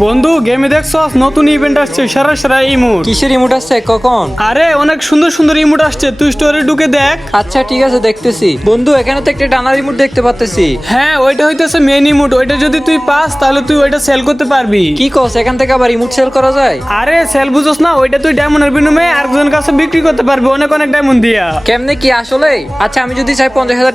বন্ধু গেমে দেখছস নতুন ইভেন্ট আসছে। সারা সারা ইমোট কিসের রিমোট আসছে? কখন? আরে অনেক সুন্দর সুন্দর ইমোট আসছে। তুই স্টোরে ঢুকে দেখ। আচ্ছা ঠিক আছে দেখতেছি। বন্ধু এখানে তো একটা ডানা রিমোট দেখতে পাচ্তেছি হ্যাঁ ওইটা হইতেছে মেন ইমোট ওইটা যদি তুই পাস তাহলে তুই ওইটা সেল করতে পারবি। কি কস এখান থেকে আবার রিমোট সেল করা যায়? আরে সেল বুঝোস না ওইটা তুই ডায়মন্ডের বিনিময়ে আরেকজনের কাছে বিক্রি করতে পারবি অনেক অনেক ডায়মন্ড দিয়া। কেমনে কি আসলে? আচ্ছা আমি যদি চাই পঞ্চাশ হাজার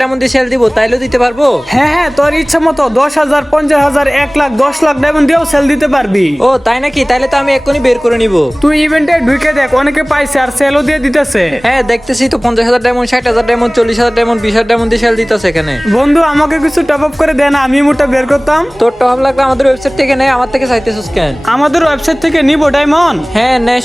ডায়মন্ড দিয়ে সেল দিব তাইলেও দিতে পারব? হ্যাঁ হ্যাঁ তোর ইচ্ছা মতো দশ হাজার পঞ্চাশ হাজার এক লাখ দশ লাখ ডায়মন্ড দিয়েও সেল দিতে পারবি? ও তাই নাকি? তাইলে তো আমি এক্ষুনি বের করে নিব। তুই ইভেন্টে ঢুকে দেখ অনেকে পাইছে আর সেলও দিয়ে দিতেছে। হ্যাঁ দেখতেছি তো পঞ্চাশ হাজার ডায়মন্ড ষাট হাজার ডায়মন্ড চল্লিশ হাজার ডায়মন্ড বিশ হাজার ডায়মন্ড দিয়ে সেল দিতেছে এখানে। বন্ধু আমাকে কিছু টপ আপ করে দেন আমি ইমোটটা বের করতাম। তোর টপ লাগবে আমাদের ওয়েবসাইট থেকে নেই আমার থেকে চাইতেছিস কেন? আমাদের ওয়েবসাইট থেকে নিবো ডায়মন্ড হ্যাঁ নেই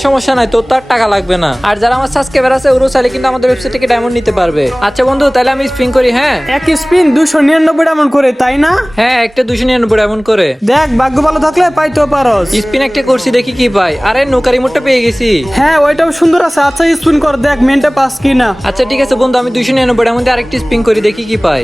সমস্যা নাই তোর তো আর টাকা লাগবে না। আর যারা আমার সাবস্ক্রাইবার আছে ওরও চাইলে কিন্তু আমাদের ওয়েবসাইট থেকে ডায়মন্ড নিতে পারবে। আচ্ছা বন্ধু তাহলে আমি স্পিন করি হ্যাঁ? এক স্পিন দুশো নিরানব্বই ডায়মন্ড করে তাই না? হ্যাঁ একটা দুশো নিরানব্বই ডায়মন্ড করে। দেখ ভাগ্য ভালো থাকলে পাইতেও পারস। স্পিন একটা করছি দেখি কি পাই। আরে নৌকা রিমোটটা পেয়ে গেছি। হ্যাঁ ওইটাও সুন্দর আছে। আচ্ছা স্পিন কর দেখ মেনটা পাস কি না আচ্ছা ঠিক আছে বন্ধু আমি দুইশো নিরানব্বই ডায়মন্ড দিয়ে আরেকটি স্পিন করি দেখি কি পাই।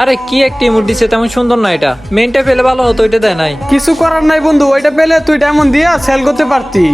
আরে কি একটি ইমোট দিছে তেমন সুন্দর না এটা। মেনটা পেলে ভালো হতো ওইটা দেয় নাই। কিছু করার নাই বন্ধু ওইটা পেলে তুই ডায়মন্ড দিয়া সেল করতে পারতি।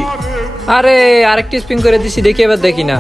আরে আরেকটি স্পিন করে দিছি দেখি এবার দেখি না।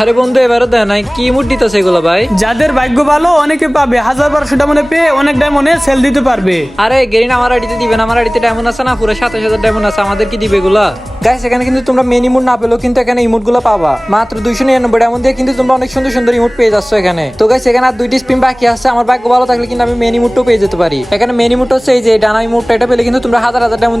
আরে বন্ধু এবারও দেয় নাই। কি ইমোট দিতেছে এগুলো ভাই? যাদের ভাগ্য ভালো অনেকে পাবে। হাজার বারোশো ডায়মন্ডে পেয়ে অনেক ডায়মন্ডে সেল দিতে পারবে। আরে গেরিন আমার আইডিতে দিবেন আমার আইডিতে ডায়মন্ড আছে না পুরো সাতাশ হাজার ডায়মন্ড আছে। আমাদের কি দিবে এগুলা? গাইস এখানে কিন্তু তোমরা মেন ইমোট না পেলেও কিন্তু এখানে ইমোটগুলো পাবা। মাত্র দুইশো নিরানব্বই ডায়মন্ড দিয়ে কিন্তু তোমরা অনেক সুন্দর সুন্দর ইমোট পেয়ে যাচ্ছ এখানে। তো গাইস এখানে আর দুইটি স্পিন বাকি আছে। আমার ভাগ্য ভালো থাকলে কিন্তু আমি মেন ইমোটও পেয়ে যেতে পারি। এখানে মেন ইমোট হচ্ছে এই যে ডানা ইমোটটা এটা পেলে কিন্তু তোমরা হাজার হাজার ডায়মন্ড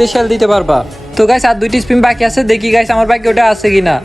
দিয়ে সেল দিতে পারবা। তো গাইস আর দুইটি স্পিন বাকি আছে। দেখি গাইস আমার ভাগ্য ওটা আছে কিনা।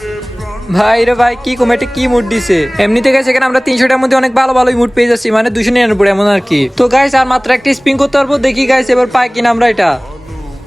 ভাই রে ভাই, কি কমেটে কি মুড দিছে? এমনিতে গেছে এখানে আমরা তিনশোটার মধ্যে অনেক ভালো ভালো মুড পেয়ে যাচ্ছি মানে দুশো নিরানব্বই এমন আর কি। তো গাইস আর মাত্র একটা স্পিন করতে পারব, দেখি গাইস এবার পাই কিনা আমরা এটা।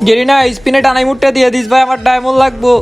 গেরি না স্পিনে টানাই মুডটা দিয়ে দিস ভাই, আমার ডায়মন্ড লাগবো।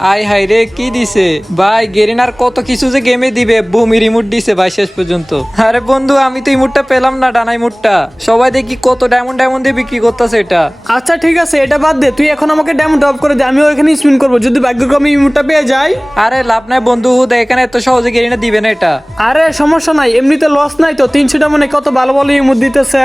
আই হাই রে কি দিছে? ভাই গেরিনার কত কিছু যে গেমে দিবে বুমি রিমোট দিছে ভাই শেষ পর্যন্ত। আরে বন্ধু আমি তো ইমোটটা পেলাম না ডানাই মুডটা। সবাই দেখি কত ডায়মন্ড ডায়মন্ড দিয়ে বিক্রি করতেছে এটা। আচ্ছা ঠিক আছে এটা বাদ দে তুই এখন আমাকে ডায়মন্ড ড্রপ করে দে আমি ওইখানে স্পিন করব যদি ভাগ্যক্রমে ইমোটটা পেয়ে যাই। আরে লাভ নাই বন্ধু দেখ এখানে এত সহজে গেরিনা দিবে না এটা। আরে সমস্যা নাই এমনিতে লস নাই তো তিনশো ডায়মন্ডে কত ভালো ভালো ইমোট দিতেছে?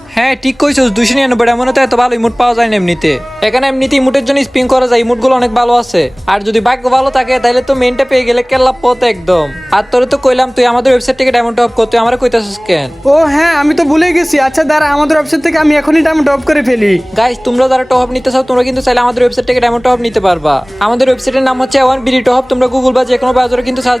হ্যাঁ ঠিক কইছস দুশো নিরানব্বই এমন তো এত ভালো ইমোট পাওয়া যায় না এমনিতে। এখানে এমনিতে ইমোটের জন্য স্পিন করা যায় ইমোটগুলো অনেক ভালো আছে। আর যদি ভাগ্য ভালো থাকে তাহলে তো মেনটা পেয়ে গেলে কেল্লা পথ একদম। আর তোরে তো কইলাম তুই আমাদের ওয়েবসাইট থেকে ডায়মন্ড টপ কর তুই আমার কইতাছিস কেন? ও হ্যাঁ আমি তো ভুলে গেছি। আচ্ছা দাঁড়া আমাদের ওয়েবসাইট থেকে আমি এখনই ডায়মন্ড ড্রপ করে ফেলি। গাইস তোমরা যারা টপ নিতে চাও তোমরা কিন্তু চাইলে আমাদের ওয়েবসাইট থেকে ডায়মন্ড টপ নিতে পারবা। আমাদের ওয়েবসাইটের নাম হচ্ছে ওয়ান বিডি টপ তোমরা গুগল বা যে কোনো ব্রাউজারে কিন্তু সার্চ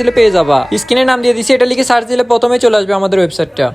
দিলে পেয়ে যাবা। স্ক্রিনে নাম দিয়ে দিছি এটা লিখে সার্চ দিলে প্রথমে চলে আসবে আমাদের ওয়েবসাইটটা